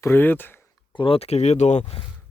Привіт! Коротке відео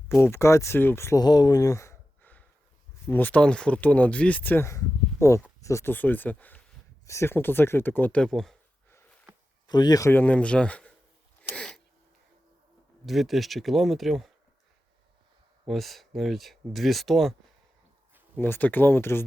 по обкації, обслуговуванню Mustang Fortuna 200. О, це стосується всіх мотоциклів такого типу. Проїхав я ним вже 2000 кілометрів. Ось навіть 200. На 100 кілометрів з,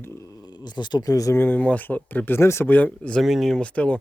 з наступною заміною масла припізнився, бо я замінюю мастило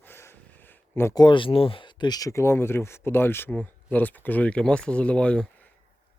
на кожну 1000 кілометрів в подальшому. Зараз покажу, яке масло заливаю.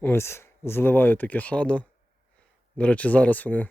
Ось, заливаю таке хадо. До речі, зараз вони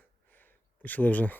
почали вже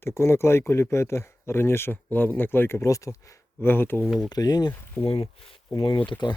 таку наклейку ліпити. Раніше була наклейка просто виготовлена в Україні, по-моєму, по-моєму така.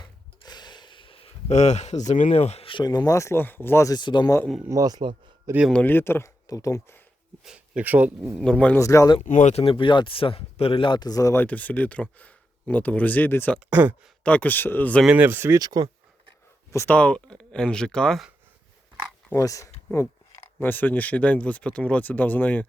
Е, замінив щойно масло, влазить сюди масло рівно літр. Тобто, якщо нормально зляли, можете не боятися переляти, заливайте всю літру, воно там розійдеться. Також замінив свічку, поставив НЖК. Ось, ну, на сьогоднішній день, у 25-му році, дав за неї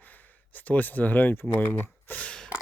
180 гривень, по-моєму.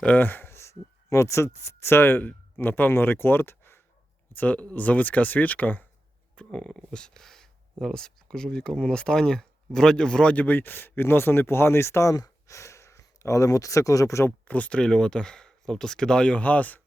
Е, ну, це, це, напевно, рекорд. Це заводська свічка. Ось, зараз покажу в якому вона стані. Вроді, вроді би відносно непоганий стан, але мотоцикл вже почав прострілювати. Тобто скидаю газ,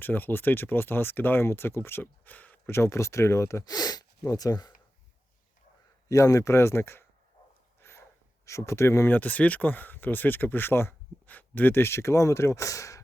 чи на холостий, чи просто газ скидаю, мотоцикл почав, прострілювати. Ну, це явний признак, що потрібно міняти свічку. Кажу, свічка прийшла 2000 км.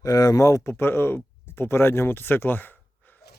Е, мав е, попереднього мотоцикла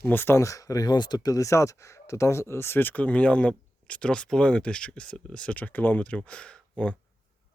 Mustang Region 150, то там свічку міняв на 4,5 тисяч кілометрів. О.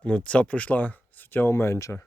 Ну, ця пройшла суттєво менше.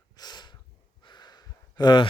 Е,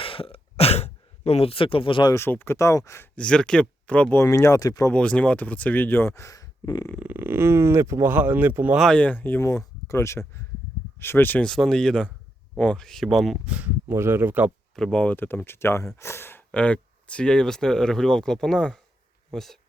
ну, мотоцикл вважаю, що обкатав. Зірки пробував міняти, пробував знімати про це відео. Не помагає, не помагає йому. Коротше, швидше він все не їде. О, хіба може ривка прибавити там чи тяги. Е, цієї весни регулював клапана. Ось.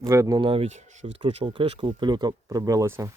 Видно навіть, що відкручував кришку, пилюка прибилася.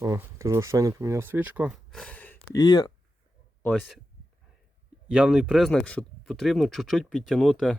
О, кажу, щойно поміняв свічку. І ось явний признак, що потрібно чуть-чуть підтягнути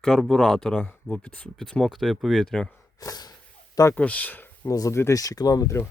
карбуратора, бо під, підсмоктує повітря. Також ну, за 2000 кілометрів.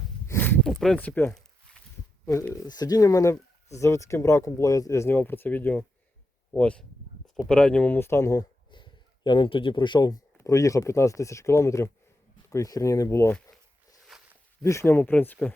Ну, в принципі, е, сидіння в мене з заводським браком було, я, я знімав про це відео. Ось. В попередньому мустангу я ним тоді пройшов, проїхав 15 тисяч кілометрів, такої херні не було. Більш в ньому, в принципі,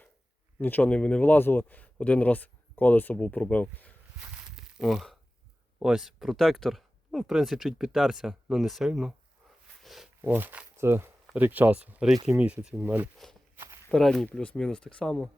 нічого не вилазило. Один раз колесо був пробив. О, ось протектор. Ну, в принципі, чуть підтерся, але не сильно. О, це рік часу, рік і місяць він в мене. Передній плюс-мінус так само.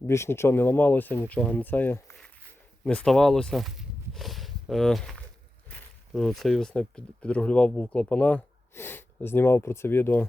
Більш нічого не ламалося, нічого не це є, не ставалося. Е, Цієї весни підрегулював був клапана, знімав про це відео.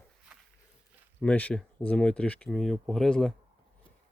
Миші зимою трішки мені його погризли,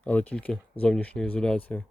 але тільки зовнішньою ізоляцією.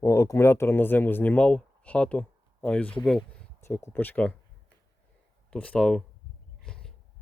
О, акумулятора на зиму знімав хату, а і згубив цього купачка. То вставив,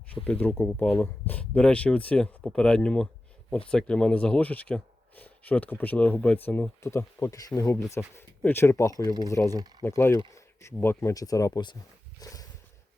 щоб під руку попало. До речі, оці в попередньому мотоциклі в мене заглушечки. Швидко почали губитися, ну тут поки що не губляться. Ну і черепаху я був зразу наклеїв щоб бак менше царапався.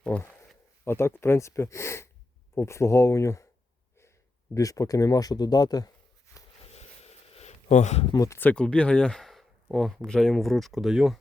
О. А так, в принципі, по обслуговуванню більш поки нема що додати. О, мотоцикл бігає, О, вже йому в ручку даю.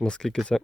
Наскільки це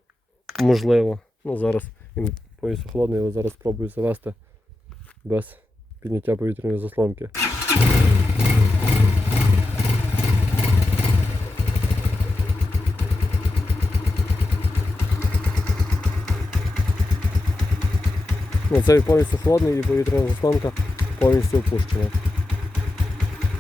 можливо. Ну, зараз він повністю холодний, але зараз спробую завести без підняття повітряної заслонки. Ну, цей повністю холодний і повітряна заслонка повністю опущена.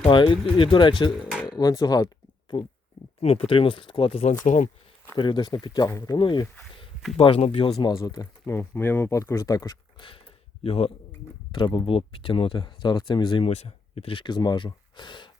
А, і, і до речі, ланцюга ну, потрібно слідкувати з ланцюгом, періодично підтягувати. Ну і бажано б його змазувати. Ну, в моєму випадку вже також його треба було б підтягнути. Зараз цим і займуся і трішки змажу.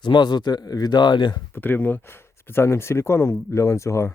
Змазувати в ідеалі потрібно спеціальним силіконом для ланцюга.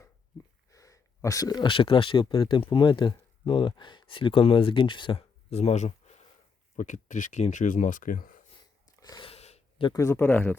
А ще, а ще краще його перед тим помити. Ну, але силікон у мене закінчився змажу поки трішки іншою змазкою. Дякую за перегляд.